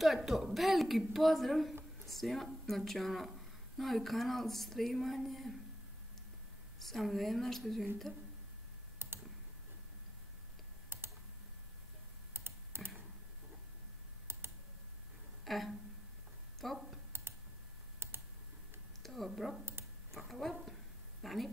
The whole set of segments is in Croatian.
to je to. Veliki pozdrav svima. Znači ono, novi kanal za streamanje. Samo da jedem nešto, izvinite. E, top. Dobro, hvala. Dani.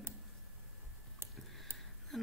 Da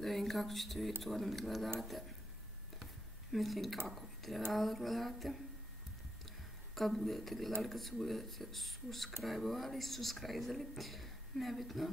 da vidim kako ćete vi to da mi gledate. Mislim kako трябва да гледате. Как будете гледали, като се будете субскрайбовали, субскрайзали. Не е видно.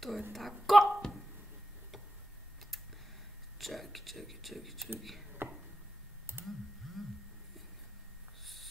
To je tako. Čekaj, čekaj, čekaj, čekaj.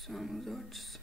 Samo doći se.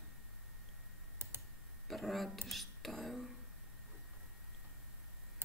Prate šta je ovo.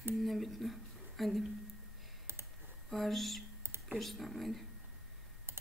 Nebitno. S nama, ajde.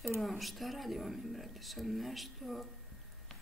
Evo ono, šta radimo mi, brate? Sad nešto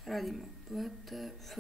radimo. WTF.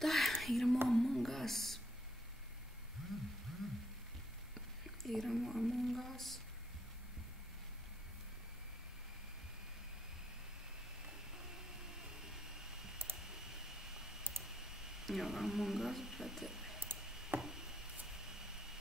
Da, igramo Among Us. Igramo Among Us. Evo Among Us, brate.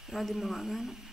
Radimo lagano.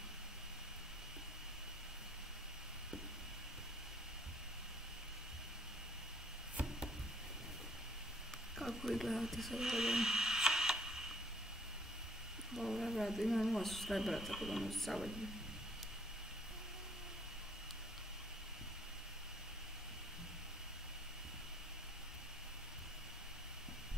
Imam nula subscribera,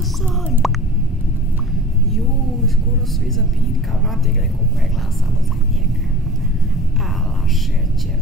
Glasaj! Joj, skoro svi za Pinka, vrati gledaj koliko je glasalo za njega. Ala šećer.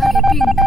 Da je Pink?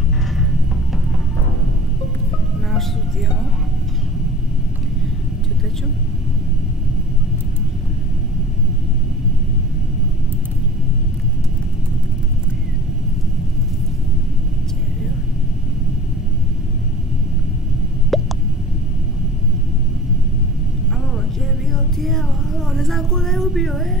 Tijelo, ne znam koga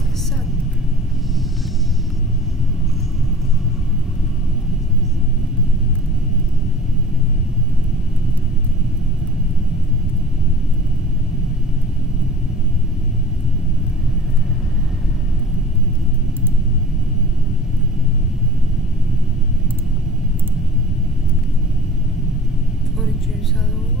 就是稍。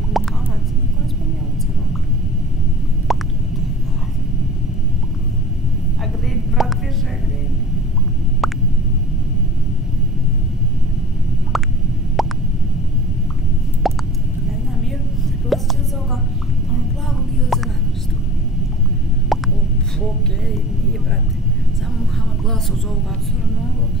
kaže, ej, nije, brate, samo Muhamad glas uz ovu vacu, ono, ok,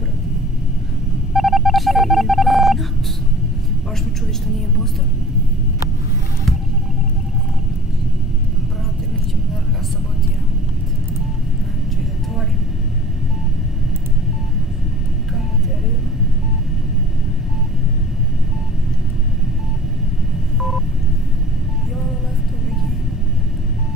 brate. Če, baš, naps, baš mi čudi što nije Boston.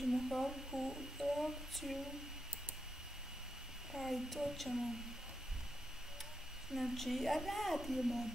Ćemo kakvu reakciju. Aj, to ćemo. Znači, ja radimo.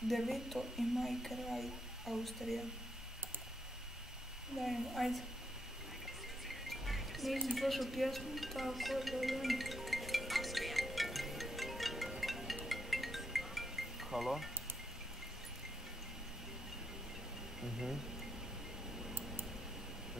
Devito i Mike Raj, Austrija. Dajmo, ajde. Nisam slušao pjesmu, tako da dajmo. Halo? Mhm. Mhm.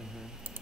Duša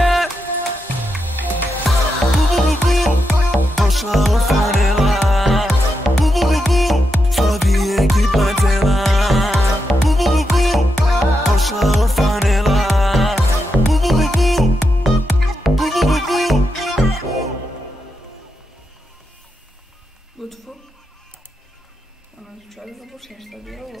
Ono, ću ali započnem šta bi ovo.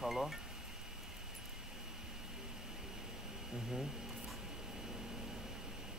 Halo? Mhm.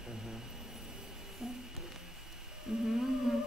Mhm. Mhm.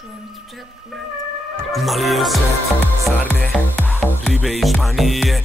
Čujem iz početka, brate. Mali je svet, zar ne? Ribe iz Španije,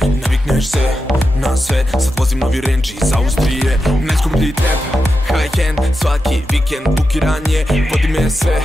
navikneš se na sve Sad vozim novi Range iz Austrije. Najskuplji tep, high-end, svaki vikend bukiranje. Vodi me sve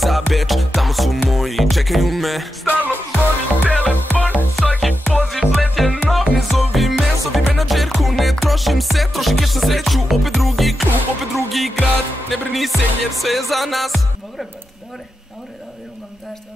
za Beč, tamo su moji, čekaju me. Stalno zvoni telefon, svaki poziv let je nov Ne zovi me, zovi menadžerku, ne trošim se Troši keš na sreću, opet drugi klub, opet drugi grad. Ne brini se jer sve je za nas. Dobre, brate, dobre, dobre, dobre, idemo komentar što.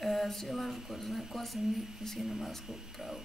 E, svi lažu ko zna, ko sam ni iz Hinemalskog pravu.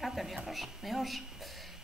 Brate, nije loš, nije loš.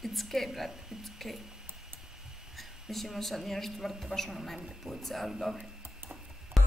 It's okay, brate, it's okay. Mislimo sad nije četvrta, baš ono najbolje puce, ali dobro.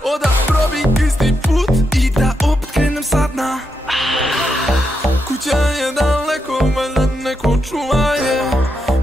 Oda probi isti put i da opet krenem sad na Kuća je daleko, valjda neko čuva je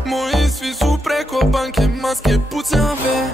Moji svi su preko banke, maske pucave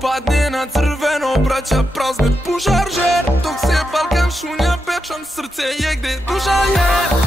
Padne na crveno, braća prazne pužaržer Dok se Balkan šunja pečom, srce je gde duša je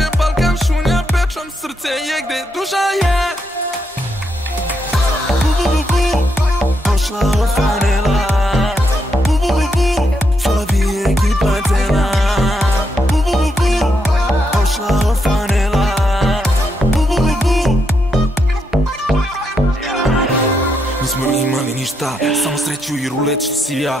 samo sreću i rulet što si ja.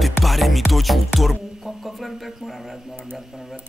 Te pare mi dođu u torbu. Koliko flashback moram vrat, moram vrat, moram vrat.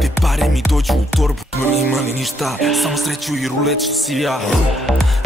Te pare mi dođu u torbu. Nismo imali ništa, samo sreću i rulet što si ja.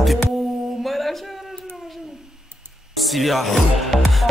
Te Uuu, moj raše, raše, raše. si ja.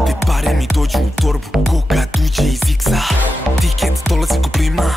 Te pare mi dođu u torbu. Ko kad uđe iz X-a? Tiket dolazi ko plima.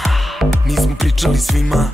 Nismo pričali svima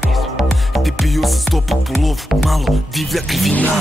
Ти бил с допът полов, мало дивля кривина.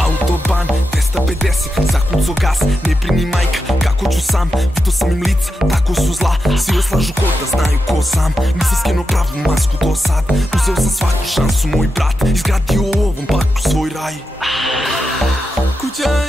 Аутобан, 250, заход со газ, не принимајка Како чу сам, вито сам им лица, тако су зла. Силе слажу ко да знају ко сам, нисам скену праву маску до сад. Узел сам сваку шансу, мој брат, изградио овом пак свој свой рай.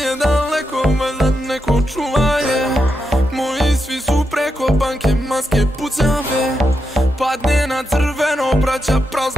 je daleko, valjda neko čuva je Moji svi su preko banke, maske pucave Padne na crveno, braća prav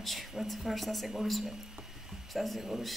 naći. Brate, pa šta se gubiš, brate? Šta se gubiš?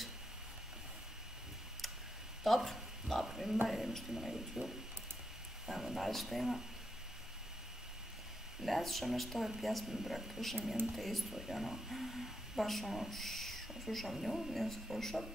Dobro, dobro, dalje, idemo što ima na YouTube. Ajmo dalje što ima. Ne slušam nešto ove pjesme, brate, slušam jednu te istu i ono, baš ono, slušam nju, njen slušat.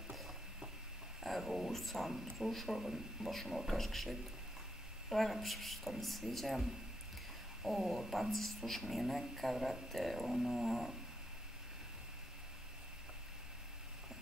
Evo, sam slušao, baš ono teški shit. Gledam što mi sviđa. O, tanci slušam je neka, brate, ono...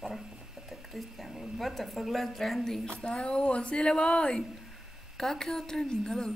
Vrh, brate, Kristijan, brate, pa gledaj trending, šta je ovo, sile boj! Kak je ovo trending, alo?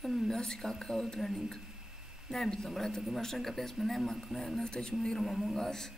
Sad mi objasni kak je ovo trending. Nebitno, brate, ako imaš neka pjesma, nema, ako ne, nastavit ćemo da igramo Among Us.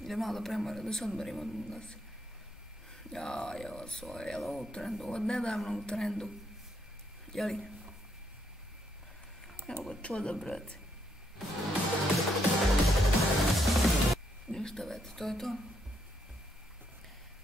Jer malo premora, da se odmorimo od Among Us. Ja, evo, svoje, jel ovo trendu, od nedavno u trendu. Jeli? Evo ga čuda, brate. Ništa, brate, to je to.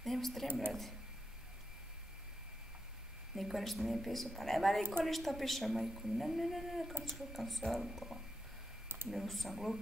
Nema stream, brate. Niko ništa nije pisao, pa nema niko ništa piše, majko. Ne, ne, ne, ne, cancel, cancel, pa. Bio sam glup.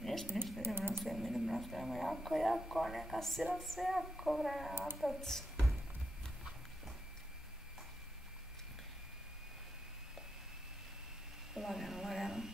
Ništa, ništa, idemo nastavljamo, idemo nastavljamo jako, jako, neka sila se jako, bre, otac. Lagano, lagano.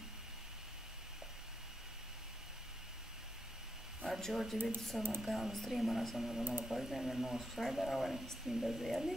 Znači, ovo će biti sad na kanalu streama, na samo da malo poznajem, jer malo subscribera, ovo je neki stream bez jedni,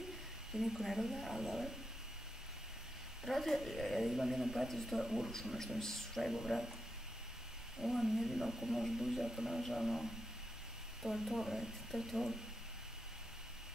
i niko ne gleda, ali dobro. Brate, e, imam jednu platicu, to je Uroš, ono što mi se subscribe brate. On jedino ko može duže, ako ono, to je to, brate, to je to.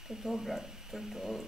To je to, brate, to je to.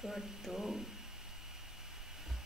To je to.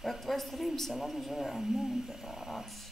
Brate, tvoj stream se ladno zove Among Us.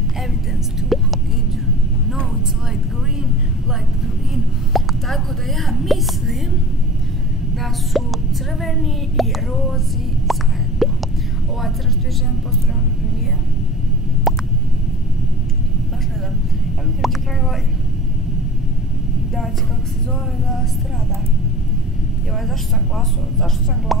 Ovaj zašto sam glasao?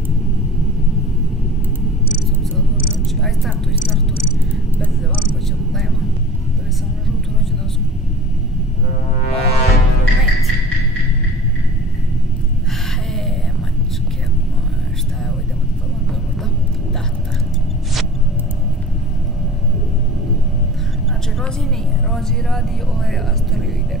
Rozini, Rozi radi ove asteroide.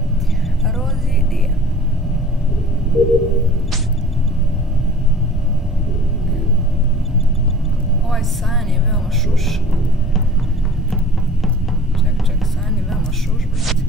Rozi nije. Ovaj sajan je veoma šuš. Ček, ček, san je veoma šuš, brate.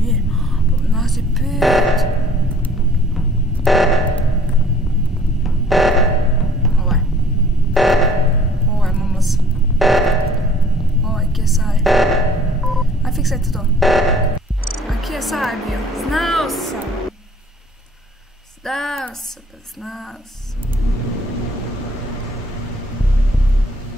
Niye? Bu nasıl?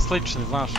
slični, znaš.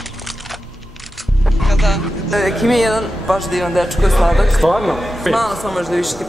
Kada, e, Kim je jedan baš divan dečko je sladak. Stvarno? Malo samo još da više ti...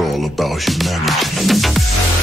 all about humanity.